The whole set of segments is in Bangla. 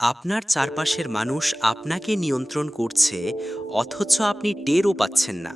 আপনার চারপাশের মানুষ আপনাকে নিয়ন্ত্রণ করছে, অথচ আপনি টেরও পাচ্ছেন না।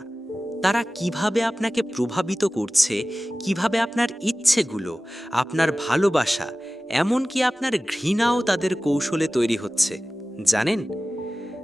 তারা কীভাবে আপনাকে প্রভাবিত করছে, কীভাবে আপনার ইচ্ছেগুলো, আপনার ভালোবাসা, এমনকি আপনার ঘৃণাও তাদের কৌশলে তৈরি হচ্ছে, জানেন?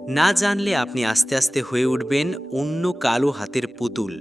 না জানলে আপনি আস্তে আস্তে হয়ে উঠবেন অন্য কালো হাতের পুতুল।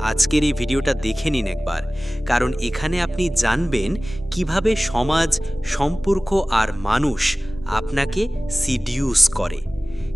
আজকের এই ভিডিওটা দেখে নিন একবার, কারণ এখানে আপনি জানবেন কীভাবে সমাজ, সম্পর্ক আর মানুষ আপনাকে সিডিউস করে।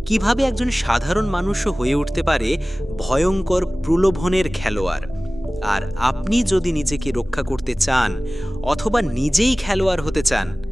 কীভাবে একজন সাধারণ মানুষও হয়ে উঠতে পারে ভয়ঙ্কর প্রলোভনের খেলোয়াড়? আর আপনি যদি নিজেকে রক্ষা করতে চান অথবা নিজেই খেলোয়াড় হতে চান,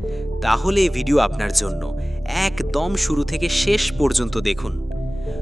তাহলে এই ভিডিও আপনার জন্য একদম শুরু থেকে শেষ পর্যন্ত দেখুন।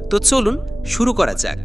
তো চলুন, শুরু করা যাক।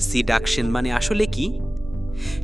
সিডাকশন মানে আসলে কি?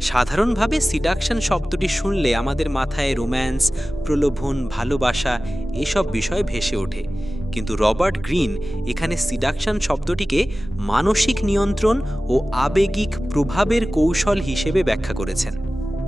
সাধারণভাবে সিডাকশন শব্দটি শুনলে আমাদের মাথায় রোম্যান্স, প্রলোভন, ভালোবাসা এসব বিষয় ভেসে ওঠে। কিন্তু রবার্ট গ্রিন এখানে সিডাকশন শব্দটিকে মানসিক নিয়ন্ত্রণ ও আবেগিক প্রভাবের কৌশল হিসেবে ব্যাখ্যা করেছেন।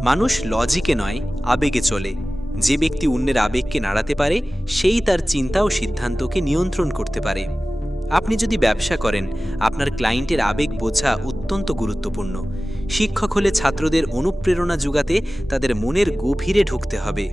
মানুষ লজিকে নয়, আবেগে চলে। যে ব্যক্তি অন্যের আবেগকে নাড়াতে পারে, সেই তার চিন্তা ও সিদ্ধান্তকে নিয়ন্ত্রণ করতে পারে। আপনি যদি ব্যবসা করেন, আপনার ক্লায়েন্টের আবেগ বোঝা অত্যন্ত গুরুত্বপূর্ণ। শিক্ষক হলে ছাত্রদের অনুপ্রেরণা যোগাতে তাদের মনের গভীরে ঢুকতে হবে।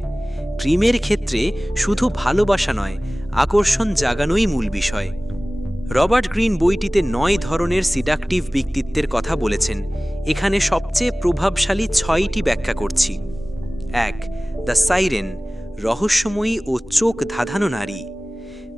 প্রেমের ক্ষেত্রে শুধু ভালোবাসা নয়, আকর্ষণ জাগানোই মূল বিষয়। রবার্ট গ্রিন বইটিতে নয় ধরনের সিডাকটিভ ব্যক্তিত্বের কথা বলেছেন। এখানে সবচেয়ে প্রভাবশালী ছয়টি ব্যাখ্যা করছি। এক, দ্য সাইরেন, রহস্যময়ী ও চোখ ধাঁধানো নারী।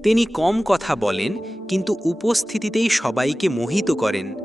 তিনি কম কথা বলেন, কিন্তু উপস্থিতিতেই সবাইকে মোহিত করেন।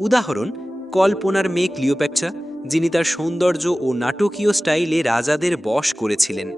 উদাহরণ, কল্পনার মেয়ে ক্লিওপ্যাকচা যিনি তার সৌন্দর্য ও নাটকীয় স্টাইলে রাজাদের বশ করেছিলেন।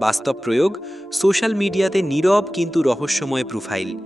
বাস্তব প্রয়োগ, সোশ্যাল মিডিয়াতে নীরব কিন্তু রহস্যময় প্রোফাইল,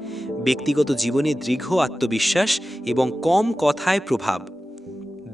ব্যক্তিগত জীবনে দৃঢ় আত্মবিশ্বাস এবং কম কথায় প্রভাব।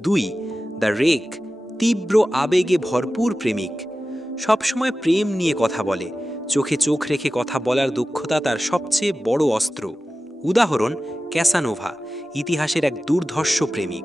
দুই, দ্য রেক, তীব্র আবেগে ভরপুর প্রেমিক, সবসময় প্রেম নিয়ে কথা বলে। চোখে চোখ রেখে কথা বলার দক্ষতা তার সবচেয়ে বড় অস্ত্র। উদাহরণ, ক্যাসানোভা, ইতিহাসের এক দুর্ধর্ষ প্রেমিক।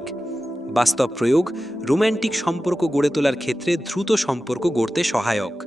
বাস্তব প্রয়োগ, রোম্যান্টিক সম্পর্ক গড়ে তোলার ক্ষেত্রে দ্রুত সম্পর্ক গড়তে সহায়ক।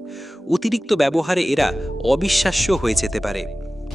অতিরিক্ত ব্যবহারে এরা অবিশ্বাস্য হয়ে যেতে পারে।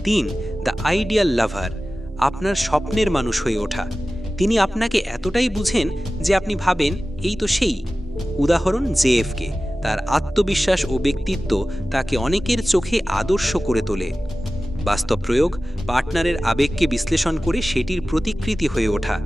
তিন, দ্য আইডিয়াল লাভার, আপনার স্বপ্নের মানুষ হয়ে ওঠা। তিনি আপনাকে এতটাই বুঝেন যে আপনি ভাবেন, এই তো সেই। উদাহরণ জেএফকে তার আত্মবিশ্বাস ও ব্যক্তিত্ব তাকে অনেকের চোখে আদর্শ করে তোলে। বাস্তব প্রয়োগ পার্টনারের আবেগকে বিশ্লেষণ করে সেটির প্রতিকৃতি হয়ে ওঠা।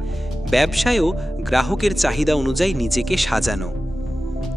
ব্যবসায়ও গ্রাহকের চাহিদা অনুযায়ী নিজেকে সাজানো।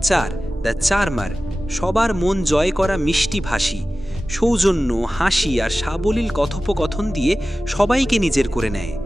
চার, দ্য চারমার, সবার মন জয় করা মিষ্টি ভাষী। সৌজন্য, হাসি আর সাবলীল কথোপকথন দিয়ে সবাইকে নিজের করে নেয়।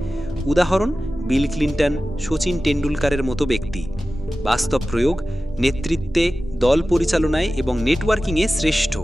উদাহরণ, বিল ক্লিন্টন সচিন টেন্ডুলকারের মতো ব্যক্তি। বাস্তব প্রয়োগ নেতৃত্বে দল পরিচালনায় এবং নেটওয়ার্কিংয়ে শ্রেষ্ঠ।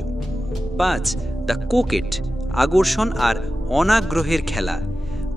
পাঁচ, দ্য কোকেট, আকর্ষণ আর অনাগ্রহের খেলা।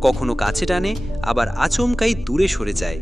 কখনো কাছে টানে, আবার আচমকাই দূরে সরে যায়।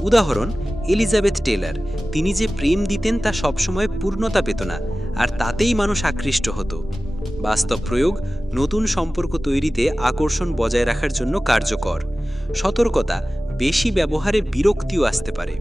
উদাহরণ, এলিজাবেথ টেলার। তিনি যে প্রেম দিতেন তা সবসময় পূর্ণতা পেত না, আর তাতেই মানুষ আকৃষ্ট হতো। বাস্তব প্রয়োগ, নতুন সম্পর্ক তৈরিতে আকর্ষণ বজায় রাখার জন্য কার্যকর। সতর্কতা, বেশি ব্যবহারে বিরক্তিও আসতে পারে।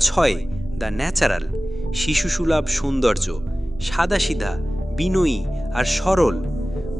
ছয় দ্য ন্যাচারাল, শিশুসুলভ সৌন্দর্য, সাদাসিধা, বিনয়ী আর সরল।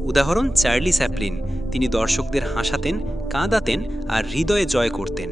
উদাহরণ, চার্লি স্যাপলিন তিনি দর্শকদের হাসাতেন, কাঁদাতেন আর হৃদয়ে জয় করতেন।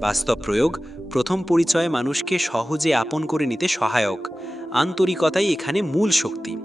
বাস্তব প্রয়োগ, প্রথম পরিচয়ে মানুষকে সহজে আপন করে নিতে সহায়ক। আন্তরিকতাই এখানে মূল শক্তি।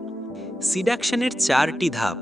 সিডাকশনের চারটি ধাপ।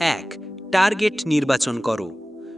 এক, টার্গেট নির্বাচন করো।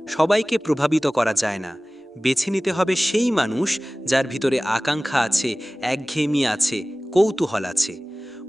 সবাইকে প্রভাবিত করা যায় না। বেছে নিতে হবে সেই মানুষ যার ভিতরে আকাঙ্ক্ষা আছে, একঘেয়েমি আছে, কৌতূহল আছে।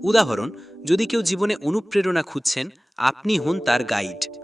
উদাহরণ, যদি কেউ জীবনে অনুপ্রেরণা খুঁজছেন, আপনি হন তার গাইড।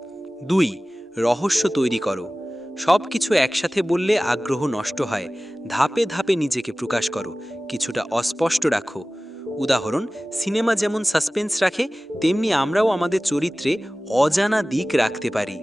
দুই, রহস্য তৈরি করো। সব কিছু একসাথে বললে আগ্রহ নষ্ট হয়। ধাপে ধাপে নিজেকে প্রকাশ করো। কিছুটা অস্পষ্ট রাখো। উদাহরণ, সিনেমা যেমন সাসপেন্স রাখে, তেমনি আমরাও আমাদের চরিত্রে অজানা দিক রাখতে পারি।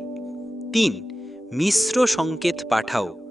তিন, মিশ্র সংকেত পাঠাও।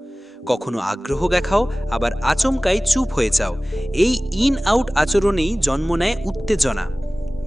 কখনো আগ্রহ দেখাও, আবার আচমকাই চুপ হয়ে যাও। এই ইন আউট আচরণেই জন্ম নেয় উত্তেজনা।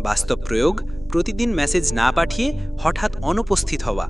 বাস্তব প্রয়োগ, প্রতিদিন মেসেজ না পাঠিয়ে হঠাৎ অনুপস্থিত হওয়া।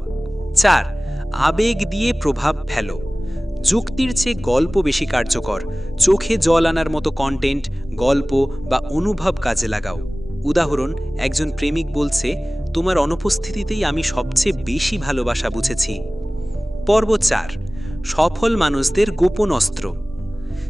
চার, আবেগ দিয়ে প্রভাব ফেলো। যুক্তির চেয়ে গল্প বেশি কার্যকর। চোখে জল আনার মতো কন্টেন্ট গল্প বা অনুভব কাজে লাগাও। উদাহরণ, একজন প্রেমিক বলছে, তোমার অনুপস্থিতিতেই আমি সবচেয়ে বেশি ভালোবাসা বুঝেছি। পর্ব চার সফল মানুষদের গোপন অস্ত্র।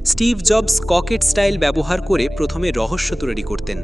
স্টিভ জবস ককেট স্টাইল ব্যবহার করে প্রথমে রহস্য তৈরি করতেন।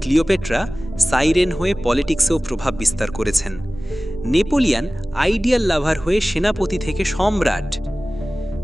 ক্লিওপেট্রা সাইরেন হয়ে পলিটিক্সেও প্রভাব বিস্তার করেছেন। নেপোলিয়ান আইডিয়াল লাভার হয়ে সেনাপতি থেকে সম্রাট।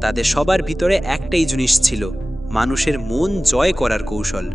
তাদের সবার ভিতরে একটাই জিনিস ছিল, মানুষের মন জয় করার কৌশল।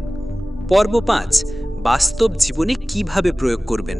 পর্ব পাঁচ, বাস্তব জীবনে কীভাবে প্রয়োগ করবেন?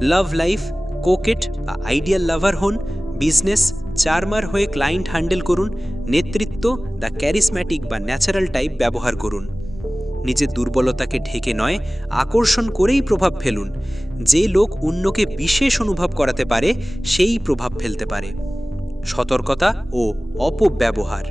লাভ লাইফ, কোকেট বা আইডিয়াল লাভার হন, বিজনেস চারমার হয়ে ক্লায়েন্ট হ্যান্ডেল করুন, নেতৃত্ব, দ্য ক্যারিসম্যাটিক বা ন্যাচারাল টাইপ ব্যবহার করুন। নিজের দুর্বলতাকে ঢেকে নয়, আকর্ষণ করেই প্রভাব ফেলুন। যে লোক অন্যকে বিশেষ অনুভব করাতে পারে, সেই প্রভাব ফেলতে পারে। সতর্কতা ও অপব্যবহার,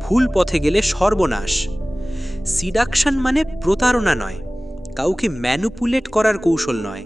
ভুল পথে গেলে সর্বনাশ। সিডাকশন মানে প্রতারণা নয়, কাউকে ম্যানুপুলেট করার কৌশল নয়।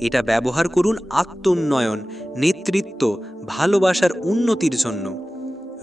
এটা ব্যবহার করুন আত্মোন্নয়ন, নেতৃত্ব, ভালোবাসার উন্নতির জন্য।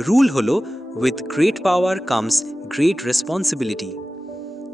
রুল হল with great power comes great responsibility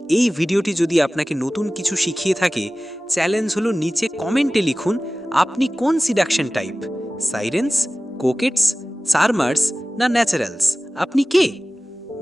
এই ভিডিওটি যদি আপনাকে নতুন কিছু শিখিয়ে থাকে, চ্যালেঞ্জ হলো নিচে কমেন্টে লিখুন, আপনি কোন seduction type? Sirens, coquettes, charmers না ন্যাচারালস? আপনি কে?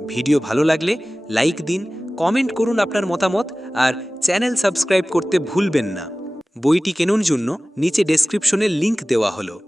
ভিডিও ভালো লাগলে লাইক দিন, কমেন্ট করুন আপনার মতামত, আর চ্যানেল সাবস্ক্রাইব করতে ভুলবেন না। বইটি কেনার জন্য নিচে ডেসক্রিপশনে লিংক দেওয়া হলো।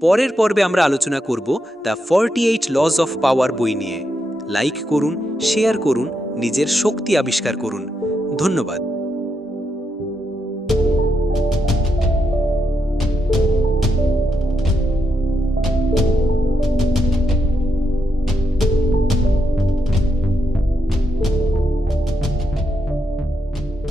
পরের পর্বে আমরা আলোচনা করব the forty eight laws of power বই নিয়ে। লাইক করুন শেয়ার করুন, নিজের শক্তি আবিষ্কার করুন। ধন্যবাদ।